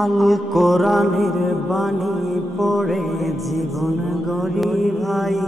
আল কোরআনের বাণী পড়ে জীবন গড়ি ভাই।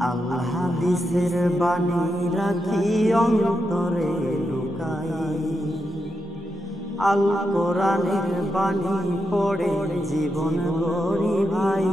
আল হাদিসের বাণী রাখি অন্তরে লুকাই। আল কোরআনের বাণী পড়ে জীবন গড়ি ভাই।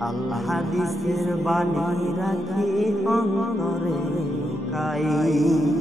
আল হাদিসের বাণী রাখি অন্তরে লুকাই।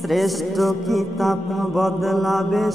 শ্রেষ্ঠ কিতাব বদলাবে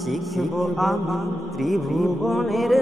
শিখব আমি ত্রিভুবনের।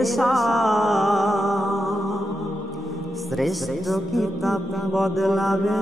শ্রেষ্ঠ কিতাব বদলাবে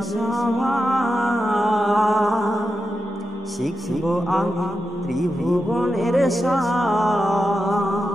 শিখব আমি ত্রিভুবনের সার।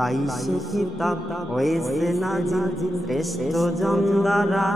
তাই সে কিতাব হয়েছে নাজিল শ্রেষ্ঠ জমদারা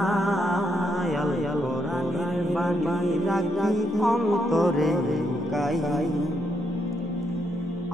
কোরআনের বাণী রাখি অন্তরে লুকাই।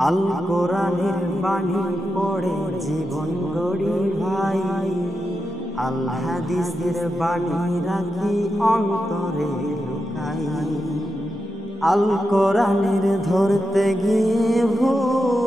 আল কোরআনের বাণী পড়ে জীবন গড়ি ভাই। আল হাদিসের বাণী রাখি অন্তরে লুকাই। আল কোরআনের ধরতে গিয়ে ভুল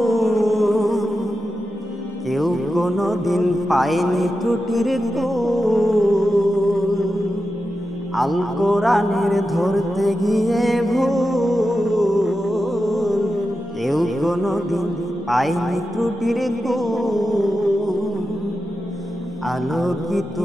কেউ কোনো দিন পায়নি ত্রুটির কুল আল কোরআনের ধরতে গিয়ে ভুল। কেউ কোনো দিন পায়নি ত্রুটির কুল আলোকিত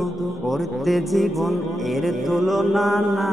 করতে জীবন এর তুলনা না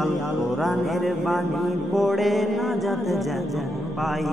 আল কোরআনের বাণী পড়ে না যাতে যেন পাই।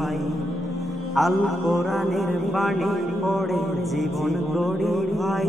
আল কোরআনের বাণী পড়ে জীবন গড়ি ভাই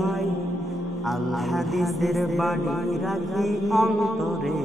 আল হাদিসের বাণী রাখি অন্তরে।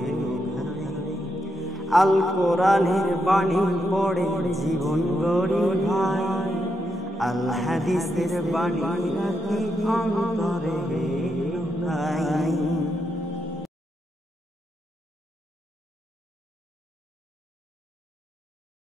আল কোরআনের বাণী পড়ে জীবন গড়ি ভাই আল হাদিসের বাণী রাখি অন্তরে